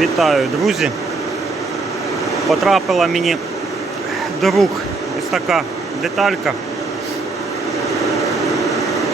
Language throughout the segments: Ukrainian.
Вітаю, друзі. Потрапила мені до рук ось така деталька.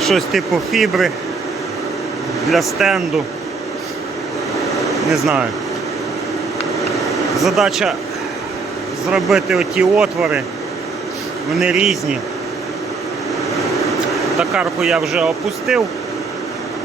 Щось типу фібри для стенду. Не знаю. Задача зробити оті отвори. Вони різні. Токарку я вже опустив,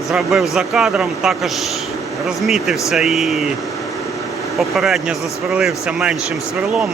зробив за кадром, також розмітився і попередньо засверлився меншим сверлом.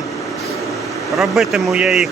Робитиму я їх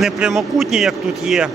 не прямокутні, як тут є,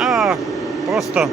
а просто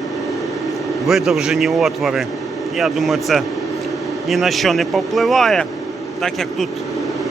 видовжені отвори. Я думаю, це ні на що не повпливає, так як тут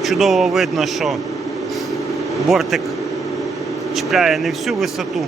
чудово видно, що бортик чіпляє не всю висоту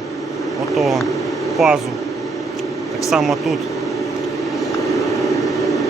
отого пазу. Так само тут.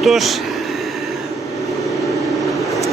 Тож,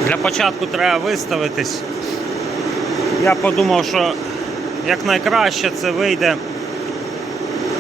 для початку треба виставитись. Я подумав, що якнайкраще це вийде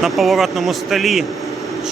на поворотному столі,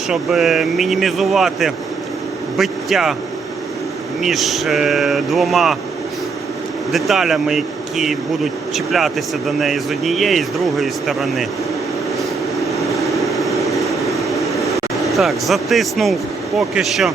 щоб е, мінімізувати биття між е, двома деталями, які будуть чіплятися до неї з однієї з другої сторони. Так, затиснув поки що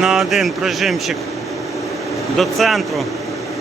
на один прижимчик до центру,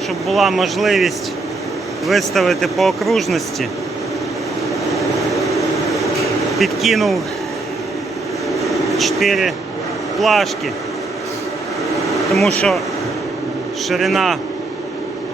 щоб була можливість виставити по окружності. Підкинув 4 плашки, тому що ширина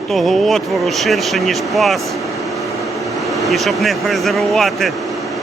того отвору ширша, ніж паз. І щоб не фрезерувати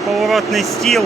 поворотний стіл,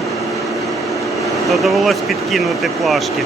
то довелось підкинути плашки.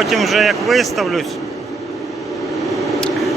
Потім вже як виставлюсь,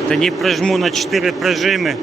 тоді прижму на 4 прижими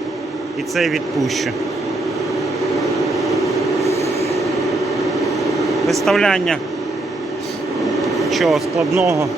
і цей відпущу. Виставляння чого складного.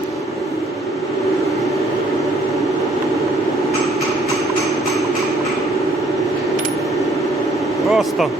Просто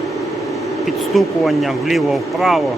підстукування вліво-вправо,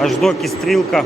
аж доки стрілка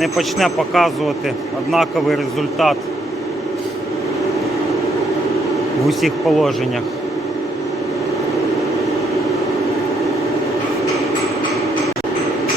не почне показувати однаковий результат в усіх положеннях.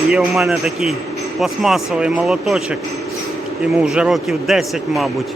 Є у мене такий пластмасовий молоточок, йому вже років 10, мабуть.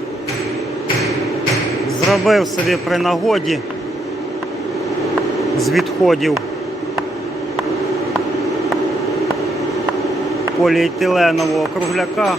Зробив собі при нагоді з відходів поліетиленового кругляка.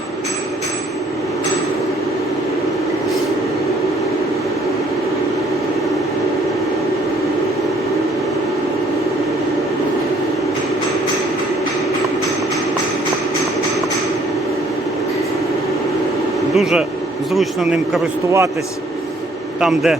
Дуже зручно ним користуватись там, де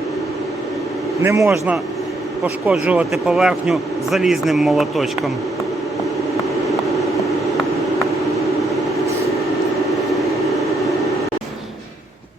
не можна пошкоджувати поверхню залізним молоточком.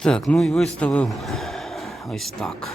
Так, ну і виставив ось так.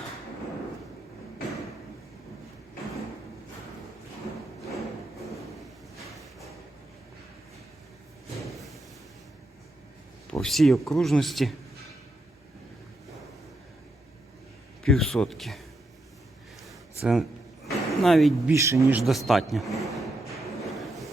По всій окружності півсотки. Це навіть більше, ніж достатньо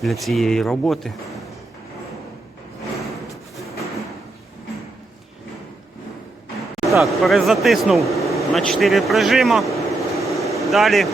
для цієї роботи. Так, перезатиснув на 4 прижима. Далі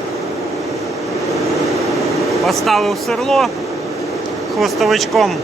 поставив серло хвостовичком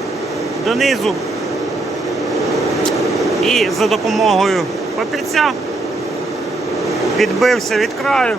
донизу і за допомогою папірця відбився від краю.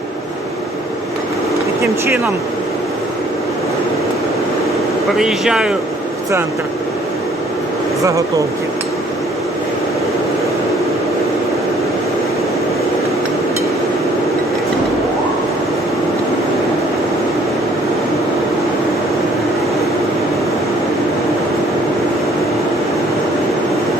Таким чином переїжджаю в центр заготовки.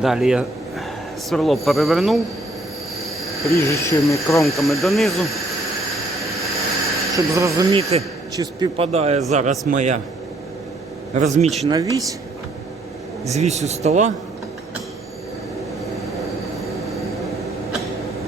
Далі я сверло перевернув ріжучими кромками донизу, щоб зрозуміти, чи співпадає зараз моя розмічена вісь з вісю стола.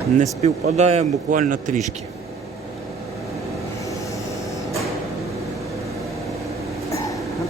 Не співпадає буквально трішки.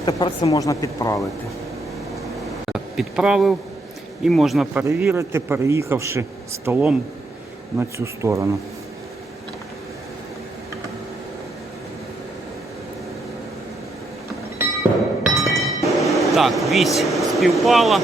Тепер це можна підправити. Підправив і можна перевірити, переїхавши столом на цю сторону. Так, вісь співпала.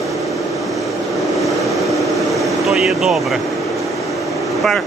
То є добре. Тепер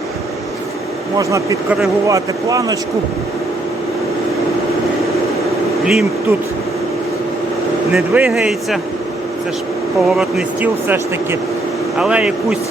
можна підкоригувати планочку. Лімп тут не двигається, це ж поворотний стіл все ж таки, але якусь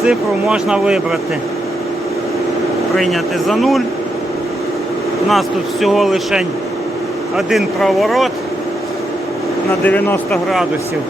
цифру можна вибрати. Прийняти за нуль. У нас тут всього лише один проворот на 90 градусів.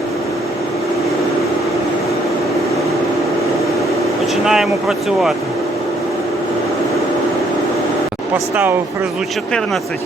Починаємо працювати. Поставив фрезу 14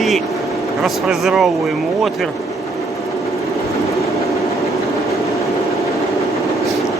і розфрезеровуємо отвір,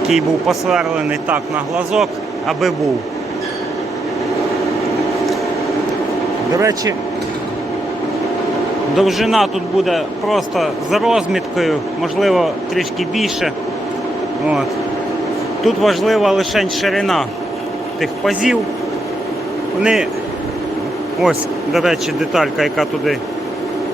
який був посверлений так на глазок, аби був. До речі, довжина тут буде просто за розміткою, можливо, трішки більше. От. Тут важлива лише ширина тих пазів. Вони ось, до речі, деталька, яка туди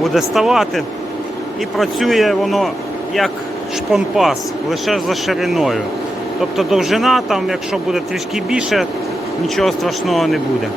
буде ставати. І працює воно як шпонпас, лише за шириною. Тобто довжина там, якщо буде трішки більше, нічого страшного не буде.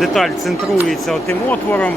Деталь центрується отим отвором.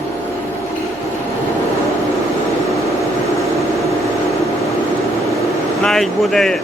Навіть буде,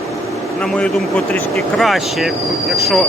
на мою думку, трішки краще, якщо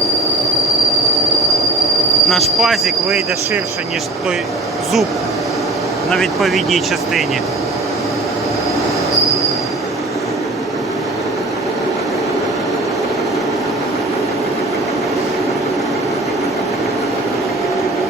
наш пазик вийде ширше, ніж той зуб на відповідній частині.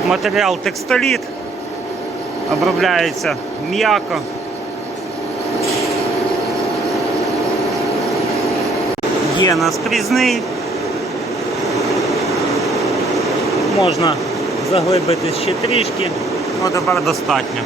Матеріал текстоліт, обробляється м'яко. Є наскрізний. Можна заглибити ще трішки, ну тепер достатньо.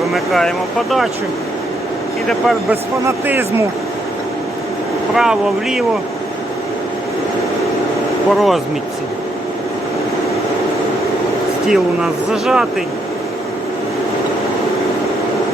Вимикаємо подачу. І тепер без фанатизму вправо-вліво по розмітці. Стіл у нас зажатий,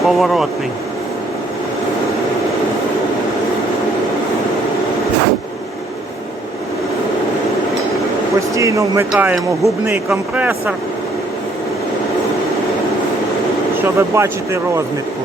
поворотний. Постійно вмикаємо губний компресор, щоб бачити розмітку.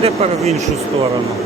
Тепер в іншу сторону.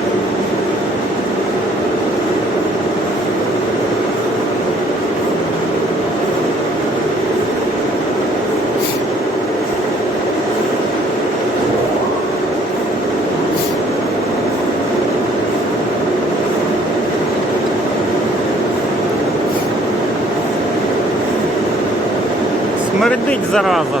Смердить зараза.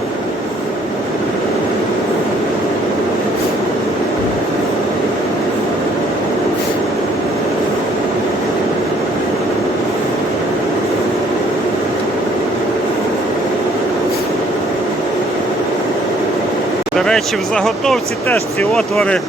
Речі, в заготовці теж ці отвори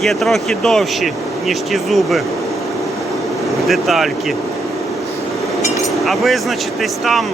є трохи довші, ніж ті зуби в детальки. А визначитись там,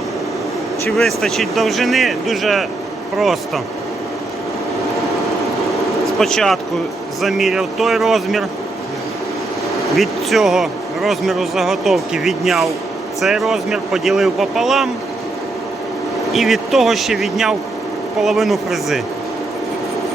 чи вистачить довжини, дуже просто. Спочатку заміряв той розмір, Від цього розміру заготовки відняв цей розмір, поділив пополам і від того ще відняв половину фрези.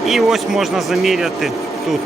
І ось можна заміряти тут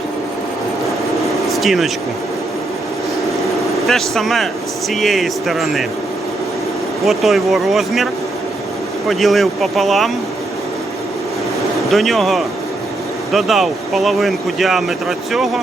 стіночку. Те ж саме з цієї сторони. Отой його розмір, поділив пополам, до нього додав половинку діаметра цього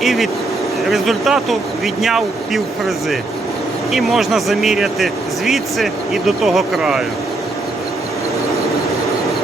і від результату відняв пів фрези. І можна заміряти звідси і до того краю.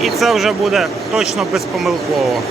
І це вже буде точно безпомилково.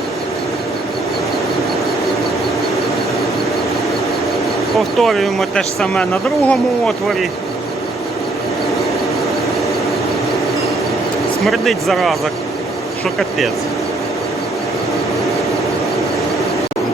Повторюємо те ж саме на другому отворі. Смердить зараза, що капець.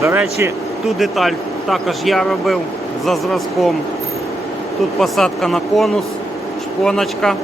До речі, ту деталь також я робив за зразком. Тут посадка на конус, шпоночка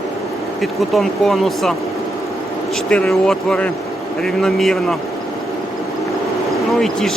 під кутом конуса, чотири отвори рівномірно. Ну і ті ж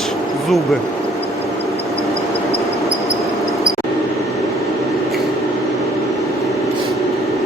зуби.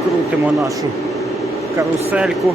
Крутимо нашу карусельку.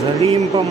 За лімбом.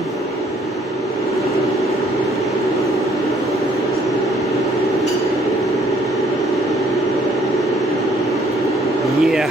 Є.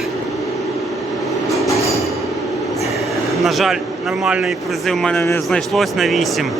На жаль, нормальної фрези в мене не знайшлось на 8.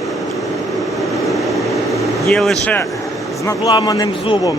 Є лише з надламаним зубом.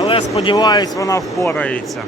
Але сподіваюсь, вона впорається.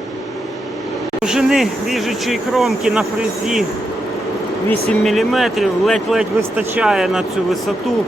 Довжини ріжучої кромки на фрезі 8 мм, ледь-ледь вистачає на цю висоту.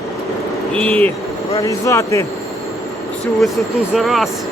І прорізати всю висоту за раз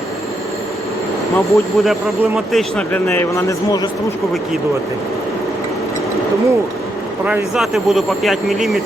мабуть, буде проблематично для неї, вона не зможе стружку викидувати. Тому прорізати буду по 5 мм.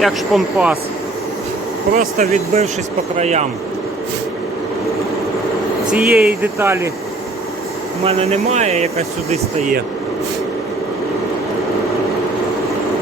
Як шпонпас. Просто відбившись по краям. Цієї деталі в мене немає, яка сюди стає.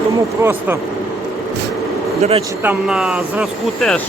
Тому просто, до речі, там на зразку теж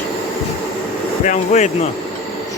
прям видно,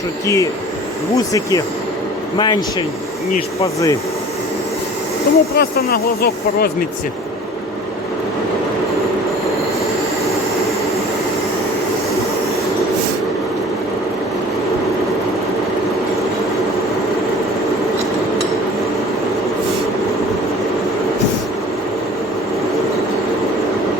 що ті вусики менші, ніж пази. Тому просто на глазок по розмітці.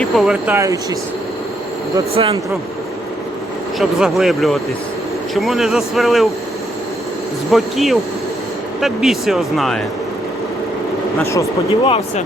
І повертаючись до центру, щоб заглиблюватись. Чому не засверлив з боків, та біс його знає. На що сподівався.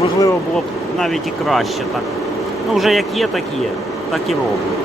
Можливо, було б навіть і краще так. Ну вже як є, так є. Так і роблю.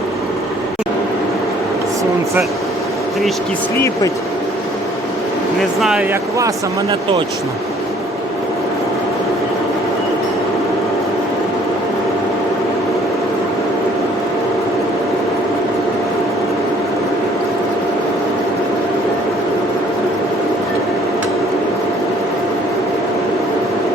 Сонце трішки сліпить. Не знаю, як вас, а мене точно.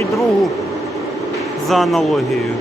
І другу за аналогією.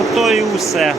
Ото і усе.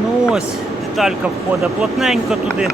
Ну ось, деталька входить плотненько туди,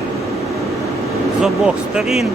з обох сторін.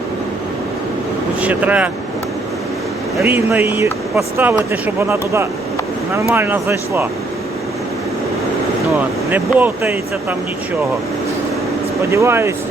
Тут ще треба рівно її поставити, щоб вона туди нормально зайшла. От, не бовтається там нічого. Сподіваюсь,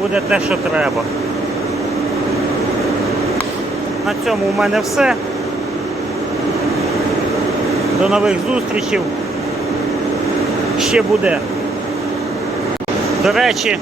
буде те, що треба. На цьому у мене все. До нових зустрічей. Ще буде. До речі,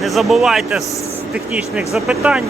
Не забувайте з технічних запитань.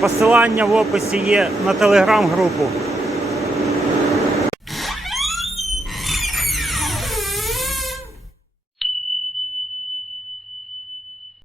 Посилання в описі є на телеграм-групу.